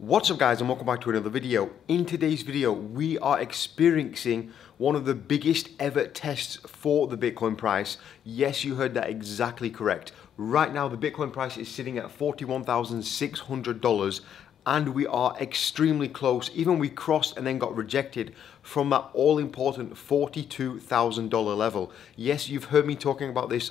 What's up guys and welcome back to another video. In today's video, we are experiencing one of the biggest ever tests for the Bitcoin price. Yes, you heard that exactly correct. Right now, the Bitcoin price is sitting at $41,600 and we are extremely close. Even we crossed and then got rejected from that all-important $42,000 level. Yes, you've heard me talking about this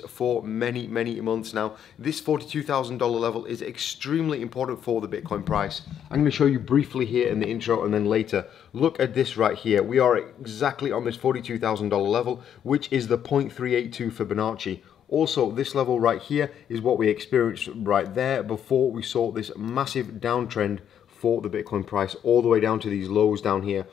for many, many months now. This $42,000 level is extremely important for the Bitcoin price. I'm gonna show you briefly here in the intro and then later. Look at this right here. We are exactly on this $42,000 level, which is the 0.382 Fibonacci. Also, this level right here is what we experienced right there before we saw this massive downtrend for the Bitcoin price all the way down to these lows down here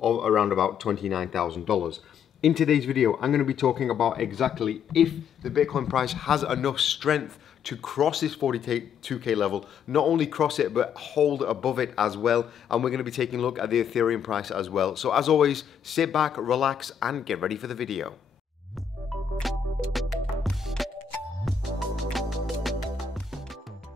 of around about $29,000. In today's video, I'm going to be talking about exactly if the Bitcoin price has enough strength to cross this 42k level, not only cross it, but hold above it as well. And we're going to be taking a look at the Ethereum price as well. So as always, sit back, relax, and get ready for the video.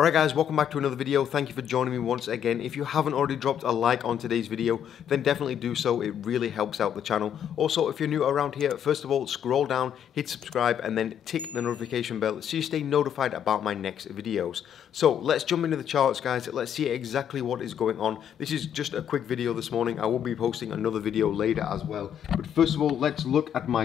Alright guys, welcome back to another video. Thank you for joining me once again. If you haven't already dropped a like on today's video, then definitely do so. It really helps out the channel. Also, if you're new around here, first of all, scroll down, hit subscribe, and then tick the notification bell so you stay notified about my next videos. So let's jump into the charts, guys. Let's see exactly what is going on. This is just a quick video this morning. I will be posting another video later as well. But first of all, let's look at my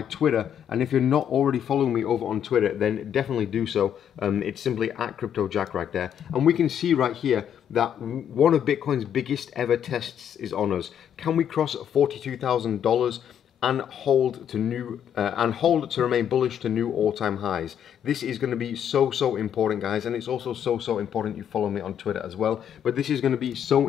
Twitter. And if you're not already following me over on Twitter, then definitely do so. Um, it's simply at CryptoJack right there there. And we can see right here that one of Bitcoin's biggest ever tests is on us. Can we cross $42,000 and hold to new uh, and hold to remain bullish to new all-time highs this is going to be so so important guys and it's also so so important you follow me on twitter as well but this is going to be so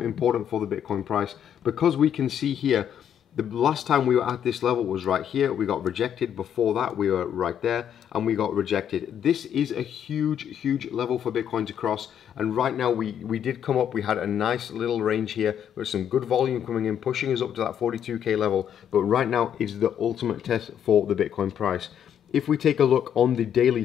important for the bitcoin price because we can see here the last time we were at this level was right here. We got rejected. Before that, we were right there and we got rejected. This is a huge, huge level for Bitcoin to cross. And right now we, we did come up. We had a nice little range here with some good volume coming in, pushing us up to that 42K level. But right now is the ultimate test for the Bitcoin price. If we take a look on the daily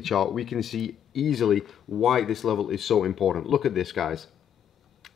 chart, we can see easily why this level is so important. Look at this, guys.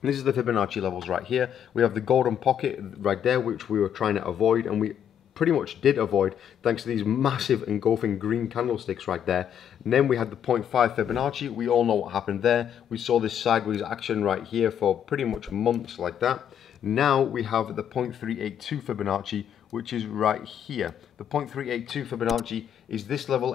This is the Fibonacci levels right here. We have the golden pocket right there, which we were trying to avoid, and we pretty much did avoid thanks to these massive engulfing green candlesticks right there. And then we had the 0.5 Fibonacci. We all know what happened there. We saw this sideways action right here for pretty much months like that. Now we have the 0.382 Fibonacci, which is right here. The 0.382 Fibonacci is this level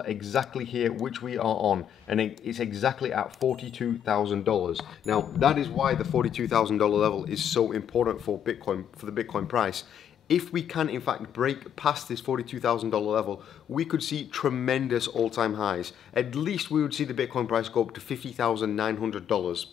exactly here, which we are on, and it's exactly at $42,000. Now, that is why the $42,000 level is so important for Bitcoin, for the Bitcoin price. If we can, in fact, break past this $42,000 level, we could see tremendous all-time highs. At least we would see the Bitcoin price go up to $50,900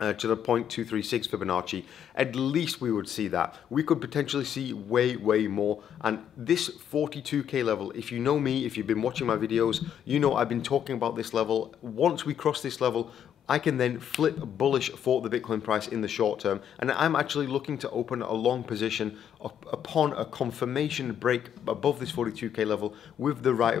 uh, to the 0.236 Fibonacci, at least we would see that. We could potentially see way, way more. And this 42K level, if you know me, if you've been watching my videos, you know I've been talking about this level. Once we cross this level, I can then flip bullish for the Bitcoin price in the short term. And I'm actually looking to open a long position upon a confirmation break above this 42k level with the right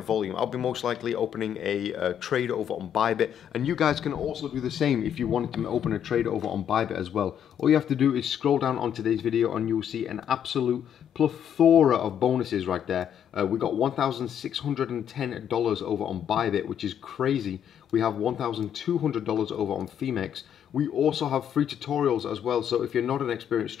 volume. I'll be most likely opening a, a trade over on Bybit. And you guys can also do the same if you wanted to open a trade over on Bybit as well. All you have to do is scroll down on today's video and you'll see an absolute plethora of bonuses right there. Uh, we got $1,610 over on Bybit, which is crazy. We have $1,200 over on Phemex. We also have free tutorials as well. So if you're not an experienced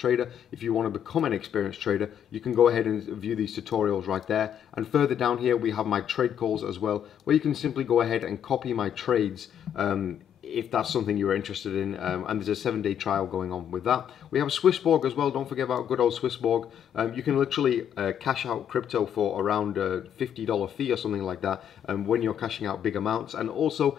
trader, if you want to become an experienced trader, you can go ahead and view these tutorials right there. And further down here, we have my trade calls as well, where you can simply go ahead and copy my trades um, if that's something you're interested in. Um, and there's a seven day trial going on with that. We have Swissborg as well. Don't forget about good old Swissborg. Um, you can literally uh, cash out crypto for around a $50 fee or something like that um, when you're cashing out big amounts. And also,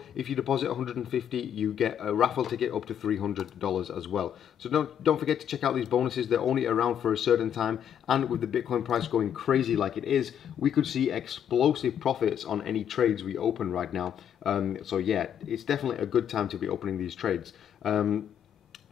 if you deposit 150, you get a raffle ticket up to $300 as well. So don't, don't forget to check out these bonuses. They're only around for a certain time. And with the Bitcoin price going crazy like it is, we could see explosive profits on any trades we open right now. Um, so yeah, it's definitely a good time to be opening these trades. Um,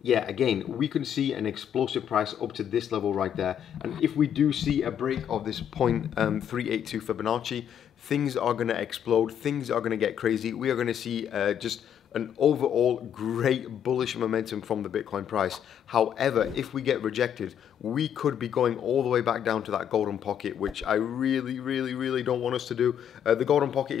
yeah, again, we can see an explosive price up to this level right there. And if we do see a break of this point um, 382 Fibonacci, things are going to explode. Things are going to get crazy. We are going to see uh, just an overall great bullish momentum from the Bitcoin price. However, if we get rejected, we could be going all the way back down to that golden pocket, which I really, really, really don't want us to do. Uh, the golden pocket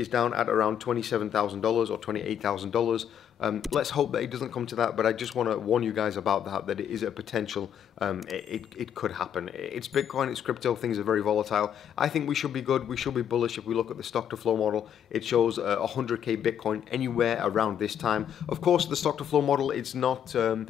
is down at around $27,000 or $28,000. Um, let's hope that it doesn't come to that, but I just want to warn you guys about that, that it is a potential, um, it, it, could happen. It's Bitcoin, it's crypto, things are very volatile. I think we should be good, we should be bullish if we look at the stock to flow model. It shows uh, 100k Bitcoin anywhere around this time. Of course, the stock to flow model, it's not um,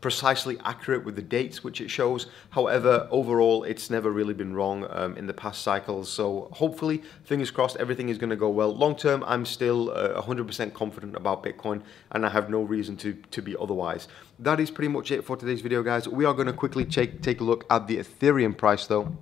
precisely accurate with the dates which it shows. However, overall, it's never really been wrong um, in the past cycles. So hopefully, fingers crossed, everything is going to go well. Long term, I'm still 100% uh, confident about Bitcoin, and I have no reason to, to be otherwise. That is pretty much it for today's video, guys. We are going to quickly take, take a look at the Ethereum price, though.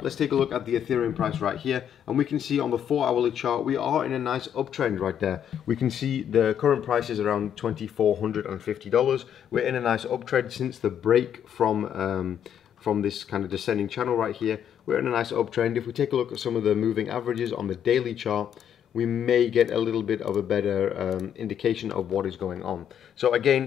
Let's take a look at the Ethereum price right here. And we can see on the four hourly chart, we are in a nice uptrend right there. We can see the current price is around $2,450. We're in a nice uptrend since the break from, um, from this kind of descending channel right here. We're in a nice uptrend. If we take a look at some of the moving averages on the daily chart, we may get a little bit of a better um, indication of what is going on. So again,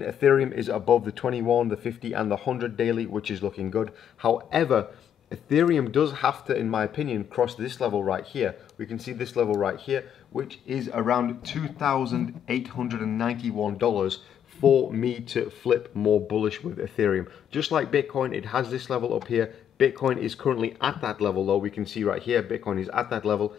Ethereum is above the 21, the 50 and the 100 daily, which is looking good. However, Ethereum does have to, in my opinion, cross this level right here. We can see this level right here, which is around $2,891 for me to flip more bullish with Ethereum. Just like Bitcoin, it has this level up here. Bitcoin is currently at that level though. We can see right here, Bitcoin is at that level,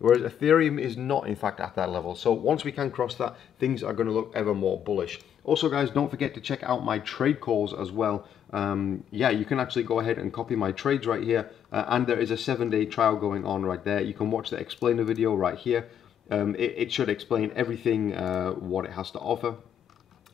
whereas Ethereum is not in fact at that level. So once we can cross that, things are gonna look ever more bullish. Also guys, don't forget to check out my trade calls as well. Um, yeah, you can actually go ahead and copy my trades right here. Uh, and there is a seven day trial going on right there. You can watch the explainer video right here. Um, it, it, should explain everything, uh, what it has to offer.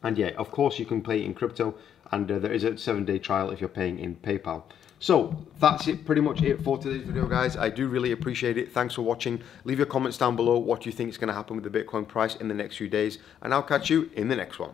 And yeah, of course you can pay in crypto and uh, there is a seven day trial if you're paying in PayPal. So that's it, pretty much it for today's video, guys. I do really appreciate it. Thanks for watching. Leave your comments down below what you think is going to happen with the Bitcoin price in the next few days, and I'll catch you in the next one.